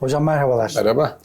Hocam merhabalar. Merhaba.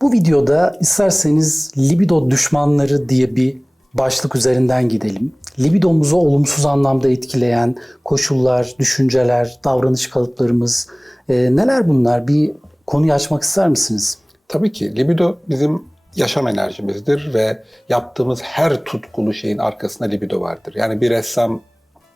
Bu videoda isterseniz libido düşmanları diye bir başlık üzerinden gidelim. Libidomuzu olumsuz anlamda etkileyen koşullar, düşünceler, davranış kalıplarımız e, neler bunlar? Bir konuyu açmak ister misiniz? Tabii ki libido bizim yaşam enerjimizdir ve yaptığımız her tutkulu şeyin arkasında libido vardır. Yani bir ressam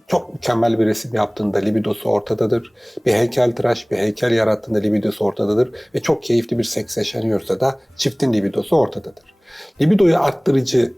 çok mükemmel bir resim yaptığında libidosu ortadadır. Bir heykeltıraş bir heykel yarattığında libidosu ortadadır. Ve çok keyifli bir seks yaşanıyorsa da çiftin libidosu ortadadır. Libidoyu arttırıcı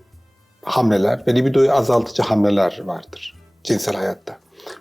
hamleler ve libidoyu azaltıcı hamleler vardır cinsel hayatta.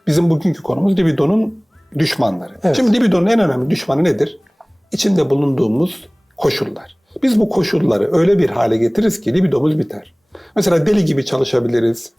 Bizim bugünkü konumuz libidonun düşmanları. Evet. Şimdi libidonun en önemli düşmanı nedir? İçinde bulunduğumuz koşullar. Biz bu koşulları öyle bir hale getiririz ki libidomuz biter. Mesela deli gibi çalışabiliriz.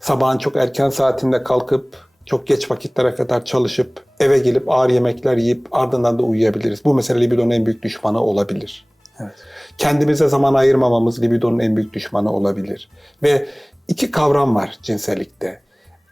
Sabahın çok erken saatinde kalkıp çok geç vakitlere kadar çalışıp eve gelip ağır yemekler yiyip ardından da uyuyabiliriz. Bu mesela libidonun en büyük düşmanı olabilir. Evet. Kendimize zaman ayırmamamız libidonun en büyük düşmanı olabilir. Ve iki kavram var cinsellikte.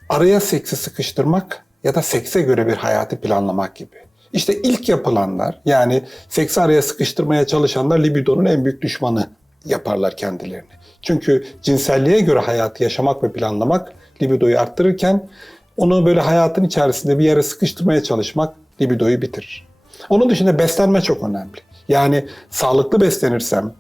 Araya seksi sıkıştırmak ya da sekse göre bir hayatı planlamak gibi. İşte ilk yapılanlar yani seksi araya sıkıştırmaya çalışanlar libidonun en büyük düşmanı yaparlar kendilerini. Çünkü cinselliğe göre hayatı yaşamak ve planlamak libidoyu arttırırken onu böyle hayatın içerisinde bir yere sıkıştırmaya çalışmak libidoyu bitirir. Onun dışında beslenme çok önemli. Yani sağlıklı beslenirsem,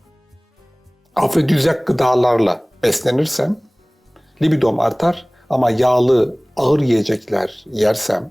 afrodizyak gıdalarla beslenirsem libidom artar ama yağlı, ağır yiyecekler yersem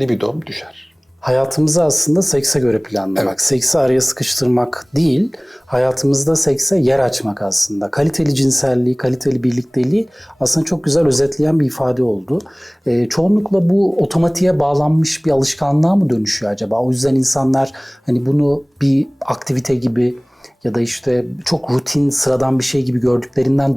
libidom düşer. Hayatımızı aslında sekse göre planlamak. Evet. Seksi araya sıkıştırmak değil, hayatımızda sekse yer açmak aslında. Kaliteli cinselliği, kaliteli birlikteliği aslında çok güzel özetleyen bir ifade oldu. Ee, çoğunlukla bu otomatiğe bağlanmış bir alışkanlığa mı dönüşüyor acaba? O yüzden insanlar hani bunu bir aktivite gibi ya da işte çok rutin, sıradan bir şey gibi gördüklerinden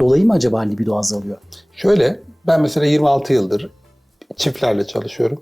dolayı mı acaba libido azalıyor? Şöyle, ben mesela 26 yıldır çiftlerle çalışıyorum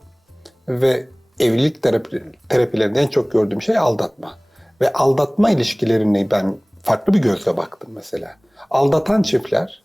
ve evlilik terapi, terapilerinde en çok gördüğüm şey aldatma. Ve aldatma ilişkilerini ben farklı bir gözle baktım mesela. Aldatan çiftler,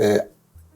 e,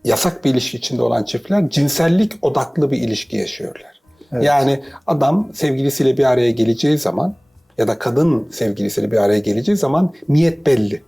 yasak bir ilişki içinde olan çiftler cinsellik odaklı bir ilişki yaşıyorlar. Evet. Yani adam sevgilisiyle bir araya geleceği zaman ya da kadın sevgilisiyle bir araya geleceği zaman niyet belli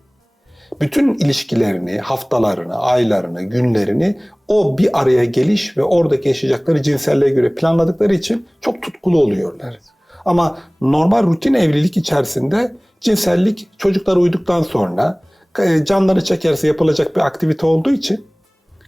bütün ilişkilerini, haftalarını, aylarını, günlerini o bir araya geliş ve oradaki yaşayacakları cinselliğe göre planladıkları için çok tutkulu oluyorlar. Ama normal rutin evlilik içerisinde cinsellik çocuklar uyuduktan sonra e, canları çekerse yapılacak bir aktivite olduğu için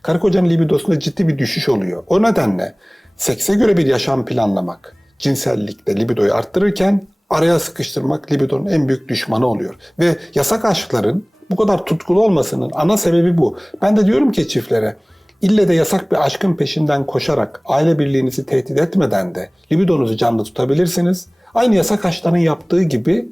karı kocanın libidosunda ciddi bir düşüş oluyor. O nedenle sekse göre bir yaşam planlamak cinsellikte libidoyu arttırırken araya sıkıştırmak libidonun en büyük düşmanı oluyor. Ve yasak aşkların bu kadar tutkulu olmasının ana sebebi bu. Ben de diyorum ki çiftlere ille de yasak bir aşkın peşinden koşarak aile birliğinizi tehdit etmeden de libidonuzu canlı tutabilirsiniz. Aynı yasak aşkların yaptığı gibi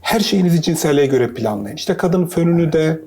her şeyinizi cinselliğe göre planlayın. İşte kadın fönünü de,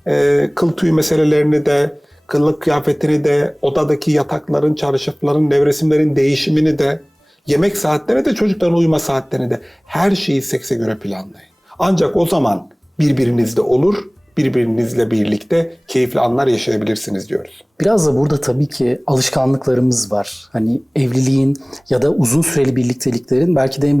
e, kıl tüy meselelerini de, kıllık kıyafetini de, odadaki yatakların, çarşafların, nevresimlerin değişimini de, yemek saatlerine de çocukların uyuma saatlerini de her şeyi sekse göre planlayın. Ancak o zaman birbirinizde olur, birbirinizle birlikte keyifli anlar yaşayabilirsiniz diyoruz. Biraz da burada tabii ki alışkanlıklarımız var. Hani evliliğin ya da uzun süreli birlikteliklerin belki de en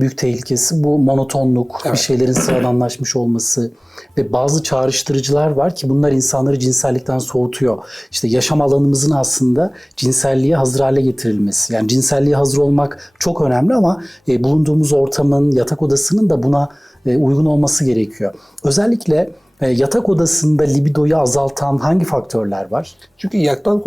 büyük tehlikesi bu monotonluk, Evet. bir şeylerin sıradanlaşmış olması ve bazı çağrıştırıcılar var ki bunlar insanları cinsellikten soğutuyor. İşte yaşam alanımızın aslında cinselliğe hazır hale getirilmesi. Yani cinselliğe hazır olmak çok önemli ama e, bulunduğumuz ortamın, yatak odasının da buna e, uygun olması gerekiyor. Özellikle yatak odasında libidoyu azaltan hangi faktörler var? Çünkü yatak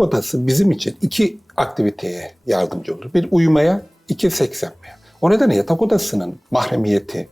odası bizim için iki aktiviteye yardımcı olur. Bir uyumaya, iki seks yapmaya. O nedenle yatak odasının mahremiyeti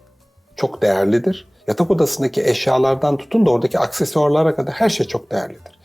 çok değerlidir. Yatak odasındaki eşyalardan tutun da oradaki aksesuarlara kadar her şey çok değerlidir.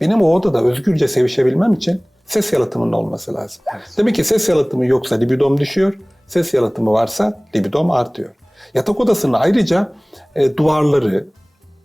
Benim o odada özgürce sevişebilmem için ses yalıtımının olması lazım. Demek ki ses yalıtımı yoksa libidom düşüyor, ses yalıtımı varsa libidom artıyor. Yatak odasının ayrıca e, duvarları,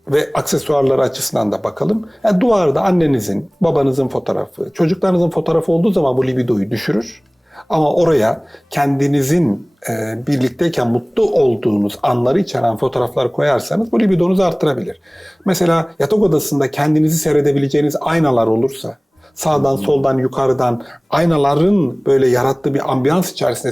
ve aksesuarları açısından da bakalım. Yani duvarda annenizin, babanızın fotoğrafı, çocuklarınızın fotoğrafı olduğu zaman bu libidoyu düşürür. Ama oraya kendinizin e, birlikteyken mutlu olduğunuz anları içeren fotoğraflar koyarsanız bu libidonuzu arttırabilir. Mesela yatak odasında kendinizi seyredebileceğiniz aynalar olursa, sağdan soldan yukarıdan aynaların böyle yarattığı bir ambiyans içerisinde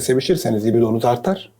sevişirseniz libidonuz artar.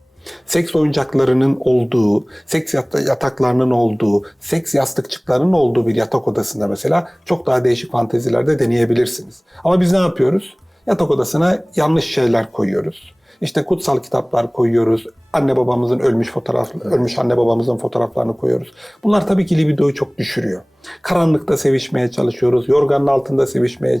Seks oyuncaklarının olduğu, seks yat- yataklarının olduğu, seks yastıkçıklarının olduğu bir yatak odasında mesela çok daha değişik fantezilerde deneyebilirsiniz. Ama biz ne yapıyoruz? Yatak odasına yanlış şeyler koyuyoruz. İşte kutsal kitaplar koyuyoruz. Anne babamızın ölmüş fotoğraf, ölmüş anne babamızın fotoğraflarını koyuyoruz. Bunlar tabii ki libidoyu çok düşürüyor. Karanlıkta sevişmeye çalışıyoruz. Yorganın altında sevişmeye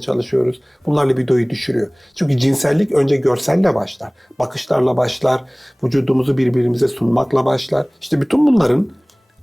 çalışıyoruz. Bunlar libidoyu düşürüyor. Çünkü cinsellik önce görselle başlar. Bakışlarla başlar. Vücudumuzu birbirimize sunmakla başlar. İşte bütün bunların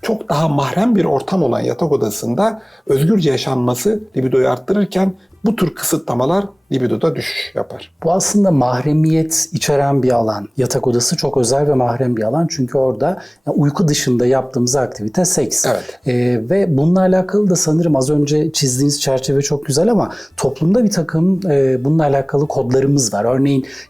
çok daha mahrem bir ortam olan yatak odasında özgürce yaşanması libidoyu arttırırken bu tür kısıtlamalar libidoda düşüş yapar. Bu aslında mahremiyet içeren bir alan. Yatak odası çok özel ve mahrem bir alan. Çünkü orada yani uyku dışında yaptığımız aktivite seks. Evet. Ee, ve bununla alakalı da sanırım az önce çizdiğiniz çerçeve çok güzel ama toplumda bir takım e, bununla alakalı kodlarımız var. Örneğin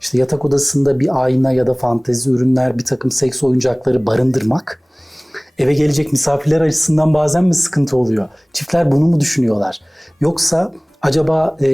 işte yatak odasında bir ayna ya da fantezi ürünler, bir takım seks oyuncakları barındırmak eve gelecek misafirler açısından bazen mi sıkıntı oluyor? Çiftler bunu mu düşünüyorlar? Yoksa acaba e,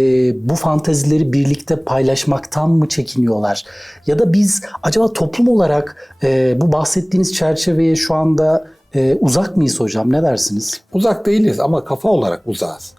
bu fantezileri birlikte paylaşmaktan mı çekiniyorlar? Ya da biz acaba toplum olarak e, bu bahsettiğiniz çerçeveye şu anda e, uzak mıyız hocam? Ne dersiniz? Uzak değiliz ama kafa olarak uzağız.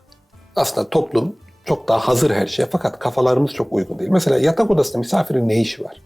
Aslında toplum çok daha hazır her şeye fakat kafalarımız çok uygun değil. Mesela yatak odasında misafirin ne işi var?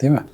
Değil mi?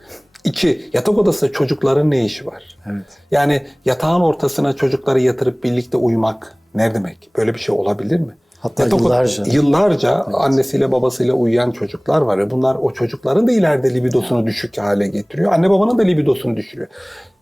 İki, yatak odasında çocukların ne işi var? Evet. Yani yatağın ortasına çocukları yatırıp birlikte uyumak ne demek? Böyle bir şey olabilir mi? Hatta Yatak od- yıllarca. Yıllarca annesiyle babasıyla uyuyan çocuklar var ve bunlar o çocukların da ileride libidosunu düşük hale getiriyor. Anne babanın da libidosunu düşürüyor.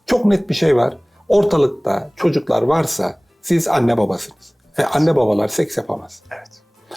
Çok net bir şey var. Ortalıkta çocuklar varsa siz anne babasınız. Ve anne babalar seks yapamaz. Evet.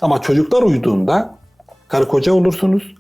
Ama çocuklar uyuduğunda karı koca olursunuz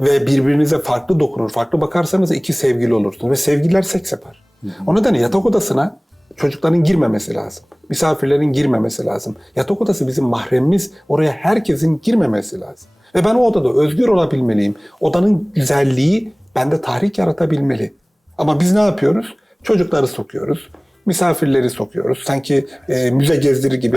ve birbirinize farklı dokunur, farklı bakarsanız iki sevgili olursunuz ve sevgililer seks yapar. O nedenle yatak odasına çocukların girmemesi lazım. Misafirlerin girmemesi lazım. Yatak odası bizim mahremimiz. Oraya herkesin girmemesi lazım. Ve ben o odada özgür olabilmeliyim. Odanın güzelliği bende tahrik yaratabilmeli. Ama biz ne yapıyoruz? Çocukları sokuyoruz. Misafirleri sokuyoruz. Sanki e, müze gezdirir gibi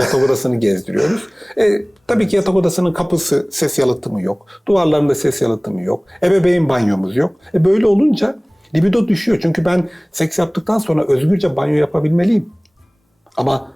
yatak odasını gezdiriyoruz. E, tabii ki yatak odasının kapısı ses yalıtımı yok. Duvarlarında ses yalıtımı yok. Ebeveyn banyomuz yok. E, böyle olunca libido düşüyor. Çünkü ben seks yaptıktan sonra özgürce banyo yapabilmeliyim. Ama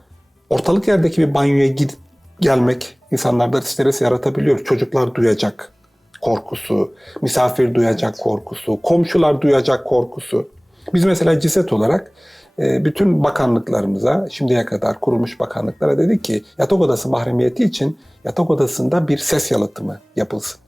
ortalık yerdeki bir banyoya gidip gelmek insanlarda stres yaratabiliyor. Çocuklar duyacak korkusu, misafir duyacak korkusu, komşular duyacak korkusu. Biz mesela CİSET olarak e, bütün bakanlıklarımıza, şimdiye kadar kurulmuş bakanlıklara dedik ki yatak odası mahremiyeti için yatak odasında bir ses yalıtımı yapılsın.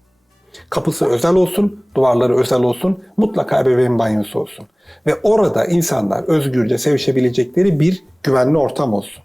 Kapısı özel olsun, duvarları özel olsun, mutlaka ebeveyn banyosu olsun. Ve orada insanlar özgürce sevişebilecekleri bir güvenli ortam olsun.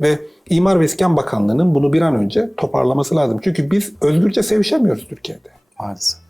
Ve İmar ve İskan Bakanlığı'nın bunu bir an önce toparlaması lazım. Çünkü biz özgürce sevişemiyoruz Türkiye'de. Maalesef.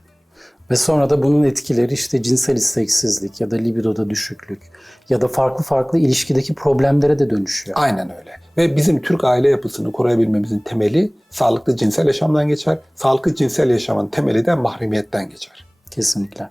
Ve sonra da bunun etkileri işte cinsel isteksizlik ya da libidoda düşüklük ya da farklı farklı ilişkideki problemlere de dönüşüyor. Aynen öyle. Ve bizim Türk aile yapısını koruyabilmemizin temeli sağlıklı cinsel yaşamdan geçer. Sağlıklı cinsel yaşamın temeli de mahremiyetten geçer. Kesinlikle.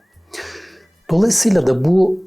Dolayısıyla da bu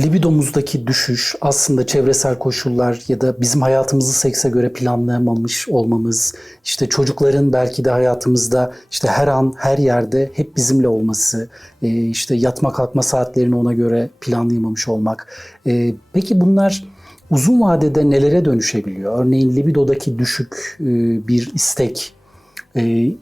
libidomuzdaki düşüş aslında çevresel koşullar ya da bizim hayatımızı sekse göre planlamamış olmamız, işte çocukların belki de hayatımızda işte her an her yerde hep bizimle olması, e, işte yatma kalkma saatlerini ona göre planlayamamış olmak. E, Peki bunlar uzun vadede nelere dönüşebiliyor? Örneğin libidodaki düşük e, bir istek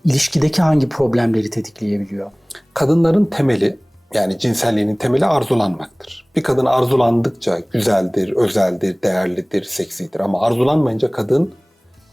ilişkideki hangi problemleri tetikleyebiliyor? Kadınların temeli yani cinselliğinin temeli arzulanmaktır. Bir kadın arzulandıkça güzeldir, özeldir, değerlidir, seksidir ama arzulanmayınca kadın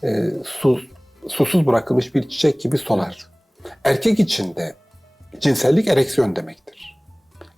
e, su, susuz bırakılmış bir çiçek gibi solar. Erkek için de cinsellik ereksiyon demektir.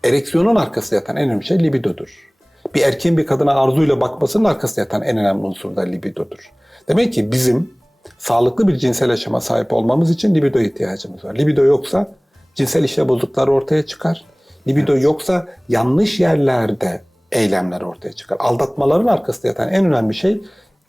Ereksiyonun arkasında yatan en önemli şey libidodur. Bir erkeğin bir kadına arzuyla bakmasının arkasında yatan en önemli unsur da libidodur. Demek ki bizim sağlıklı bir cinsel yaşama sahip olmamız için libido ihtiyacımız var. Libido yoksa cinsel işlev bozuklukları ortaya çıkar. Libido yoksa yanlış yerlerde eylemler ortaya çıkar. Aldatmaların arkasında yatan en önemli şey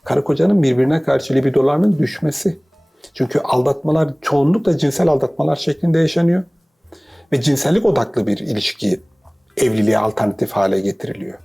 karı kocanın birbirine karşı libidolarının düşmesi. Çünkü aldatmalar çoğunlukla cinsel aldatmalar şeklinde yaşanıyor. Ve cinsellik odaklı bir ilişki evliliğe alternatif hale getiriliyor.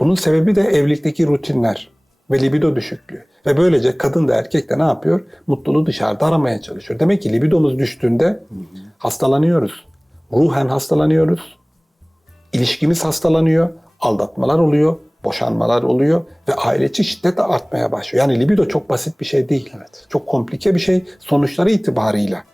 Bunun sebebi de evlilikteki rutinler ve libido düşüklüğü. Ve böylece kadın da erkek de ne yapıyor? Mutluluğu dışarıda aramaya çalışıyor. Demek ki libidomuz düştüğünde hastalanıyoruz. Ruhen hastalanıyoruz. ilişkimiz hastalanıyor, aldatmalar oluyor, boşanmalar oluyor ve aile içi şiddet de artmaya başlıyor. Yani libido çok basit bir şey değil. Evet. Çok komplike bir şey. Sonuçları itibarıyla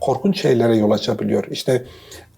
korkunç şeylere yol açabiliyor. İşte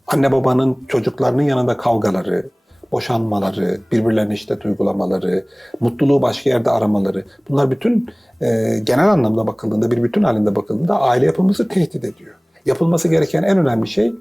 anne babanın çocuklarının yanında kavgaları, boşanmaları, birbirlerine şiddet uygulamaları, mutluluğu başka yerde aramaları. Bunlar bütün e, genel anlamda bakıldığında, bir bütün halinde bakıldığında aile yapımızı tehdit ediyor. Yapılması gereken en önemli şey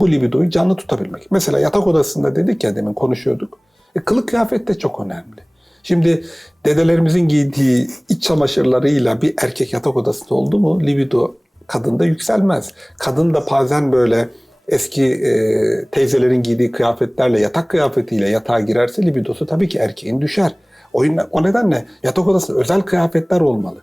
bu libidoyu canlı tutabilmek. Mesela yatak odasında dedik ya demin konuşuyorduk. E, kılık kıyafet de çok önemli. Şimdi dedelerimizin giydiği iç çamaşırlarıyla bir erkek yatak odasında oldu mu libido kadında yükselmez. Kadın da bazen böyle eski e, teyzelerin giydiği kıyafetlerle yatak kıyafetiyle yatağa girerse libidosu tabii ki erkeğin düşer. O, o nedenle yatak odasında özel kıyafetler olmalı.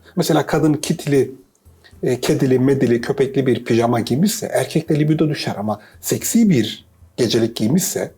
Mesela kadın kitli, e, kedili, medili, köpekli bir pijama giymişse erkekte libido düşer ama seksi bir gecelik giymişse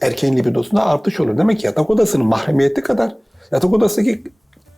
erkeğin libidosunda artış olur. Demek ki yatak odasının mahremiyeti kadar yatak odasındaki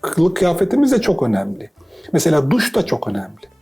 kılık kıyafetimiz de çok önemli. Mesela duş da çok önemli.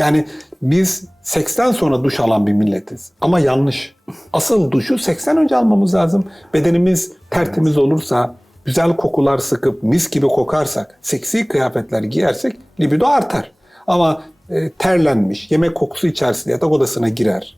Yani biz seksten sonra duş alan bir milletiz. Ama yanlış. Asıl duşu seksten önce almamız lazım. Bedenimiz tertemiz olursa, güzel kokular sıkıp mis gibi kokarsak, seksi kıyafetler giyersek libido artar. Ama e, terlenmiş, yemek kokusu içerisinde yatak odasına girer.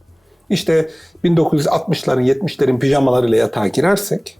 İşte 1960'ların 70'lerin pijamalarıyla yatağa girersek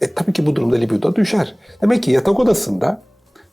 e, tabii ki bu durumda libido düşer. Demek ki yatak odasında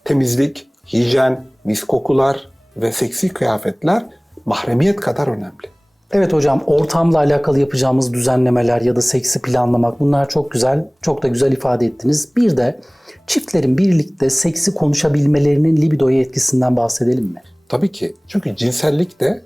temizlik, hijyen, mis kokular ve seksi kıyafetler mahremiyet kadar önemli. Evet hocam ortamla alakalı yapacağımız düzenlemeler ya da seksi planlamak bunlar çok güzel. Çok da güzel ifade ettiniz. Bir de çiftlerin birlikte seksi konuşabilmelerinin libidoya etkisinden bahsedelim mi? Tabii ki. Çünkü cinsellikte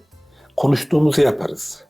konuştuğumuzu yaparız.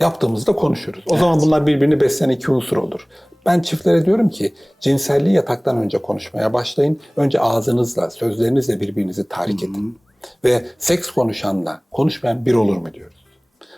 Yaptığımızda konuşuruz. O zaman bunlar birbirini besleyen iki unsur olur. Ben çiftlere diyorum ki cinselliği yataktan önce konuşmaya başlayın. Önce ağzınızla, sözlerinizle birbirinizi tahrik edin. Ve seks konuşanla konuşmayan bir olur mu diyoruz.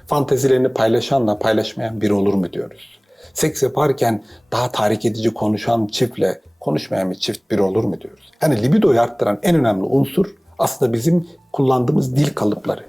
Fantezilerini paylaşanla paylaşmayan bir olur mu diyoruz. Seks yaparken daha tahrik edici konuşan çiftle konuşmayan bir çift bir olur mu diyoruz. Yani libidoyu arttıran en önemli unsur aslında bizim kullandığımız dil kalıpları.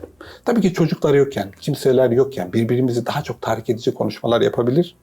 Tabii ki çocuklar yokken, kimseler yokken birbirimizi daha çok tahrik edici konuşmalar yapabilir.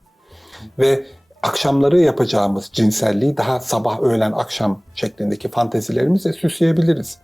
Ve akşamları yapacağımız cinselliği daha sabah, öğlen, akşam şeklindeki fantezilerimizle süsleyebiliriz.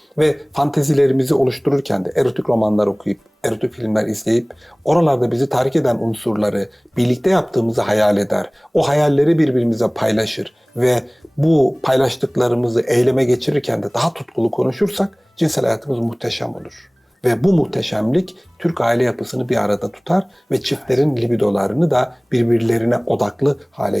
Ve fantezilerimizi oluştururken de erotik romanlar okuyup, erotik filmler izleyip, oralarda bizi tahrik eden unsurları birlikte yaptığımızı hayal eder. O hayalleri birbirimize paylaşır ve bu paylaştıklarımızı eyleme geçirirken de daha tutkulu konuşursak cinsel hayatımız muhteşem olur. Ve bu muhteşemlik Türk aile yapısını bir arada tutar ve çiftlerin libidolarını da birbirlerine odaklı hale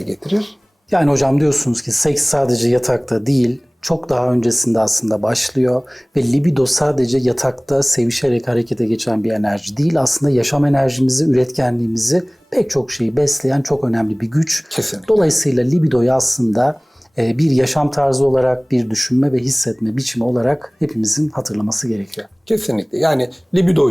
getirir. Yani hocam diyorsunuz ki seks sadece yatakta değil, çok daha öncesinde aslında başlıyor ve libido sadece yatakta sevişerek harekete geçen bir enerji değil. Aslında yaşam enerjimizi, üretkenliğimizi pek çok şeyi besleyen çok önemli bir güç. Kesinlikle. Dolayısıyla libidoyu aslında e, bir yaşam tarzı olarak, bir düşünme ve hissetme biçimi olarak hepimizin hatırlaması gerekiyor. Kesinlikle. Yani libido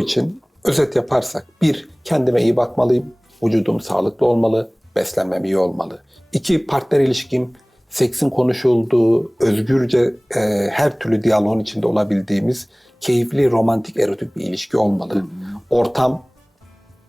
için özet yaparsak bir, kendime iyi bakmalıyım. Vücudum sağlıklı olmalı. Beslenmem iyi olmalı. İki, partner ilişkim seksin konuşulduğu, özgürce e, her türlü diyaloğun içinde olabildiğimiz keyifli, romantik, erotik bir ilişki olmalı. Ortam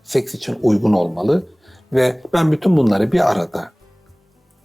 seks için uygun olmalı ve ben bütün bunları bir arada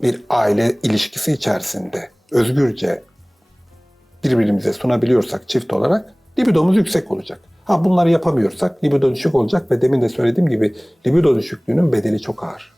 bir aile ilişkisi içerisinde özgürce birbirimize sunabiliyorsak çift olarak libidomuz yüksek olacak. Ha bunları yapamıyorsak libido düşük olacak ve demin de söylediğim gibi libido düşüklüğünün bedeli çok ağır.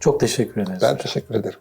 Çok teşekkür ederiz. Ben teşekkür ederim.